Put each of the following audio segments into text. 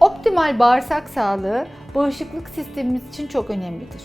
Optimal bağırsak sağlığı bağışıklık sistemimiz için çok önemlidir.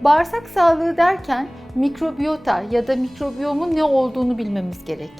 Bağırsak sağlığı derken mikrobiyota ya da mikrobiyomun ne olduğunu bilmemiz gerek.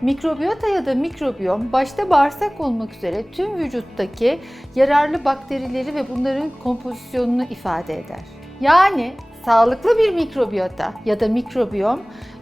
Mikrobiyota ya da mikrobiyom başta bağırsak olmak üzere tüm vücuttaki yararlı bakterileri ve bunların kompozisyonunu ifade eder. Yani sağlıklı bir mikrobiyota ya da mikrobiyom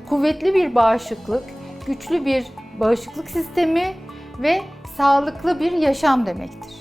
kuvvetli bir bağışıklık, güçlü bir bağışıklık sistemi ve sağlıklı bir yaşam demektir.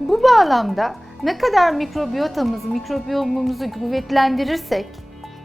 Bu bağlamda ne kadar mikrobiyotamızı, mikrobiyomumuzu kuvvetlendirirsek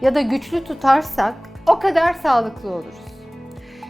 ya da güçlü tutarsak o kadar sağlıklı oluruz.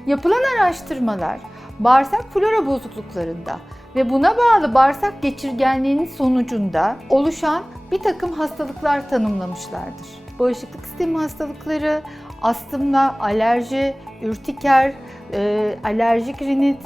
Yapılan araştırmalar bağırsak flora bozukluklarında ve buna bağlı bağırsak geçirgenliğinin sonucunda oluşan bir takım hastalıklar tanımlamışlardır. Bağışıklık sistemi hastalıkları, astımla, alerji, ürtiker, e, alerjik rinit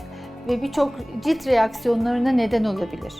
ve birçok cilt reaksiyonlarına neden olabilir.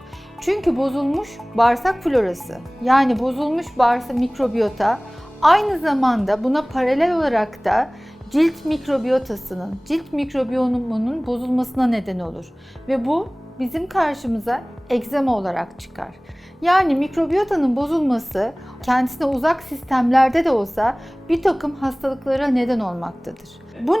Çünkü bozulmuş bağırsak florası yani bozulmuş bağırsak mikrobiyota aynı zamanda buna paralel olarak da cilt mikrobiyotasının, cilt mikrobiyomunun bozulmasına neden olur. Ve bu bizim karşımıza egzama olarak çıkar. Yani mikrobiyotanın bozulması kendisine uzak sistemlerde de olsa bir takım hastalıklara neden olmaktadır. Bu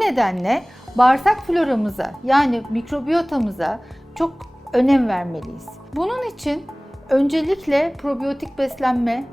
nedenle bağırsak floramıza yani mikrobiyotamıza çok önem vermeliyiz. Bunun için öncelikle probiyotik beslenme,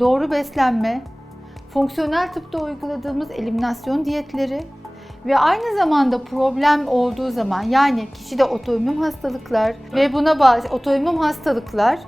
doğru beslenme, fonksiyonel tıpta uyguladığımız eliminasyon diyetleri ve aynı zamanda problem olduğu zaman yani kişide otoimmün hastalıklar ve buna bağlı otoimmün hastalıklar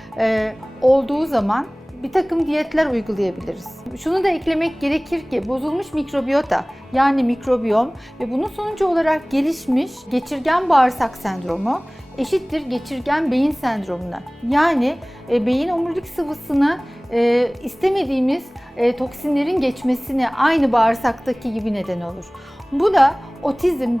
e, olduğu zaman bir takım diyetler uygulayabiliriz. Şunu da eklemek gerekir ki bozulmuş mikrobiyota yani mikrobiyom ve bunun sonucu olarak gelişmiş geçirgen bağırsak sendromu eşittir geçirgen beyin sendromuna. Yani e, beyin omurilik sıvısını e, istemediğimiz e, toksinlerin geçmesine aynı bağırsaktaki gibi neden olur. Bu da otizm,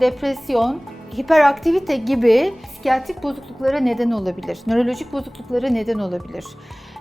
depresyon, hiperaktivite gibi psikiyatrik bozukluklara neden olabilir. Nörolojik bozukluklara neden olabilir.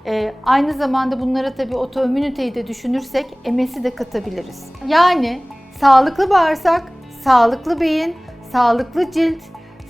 Ee, aynı zamanda bunlara tabii otoimmüniteyi de düşünürsek MS'i de katabiliriz. Yani sağlıklı bağırsak, sağlıklı beyin, sağlıklı cilt,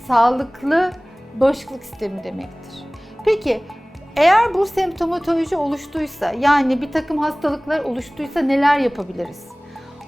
sağlıklı bağışıklık sistemi demektir. Peki eğer bu semptomatoloji oluştuysa yani bir takım hastalıklar oluştuysa neler yapabiliriz?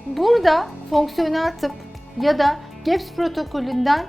Burada fonksiyonel tıp ya da GAPS protokolünden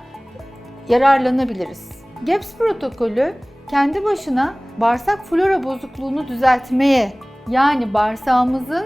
yararlanabiliriz. GAPS protokolü kendi başına bağırsak flora bozukluğunu düzeltmeye yani bağırsağımızın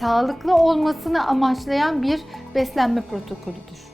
sağlıklı olmasını amaçlayan bir beslenme protokolüdür.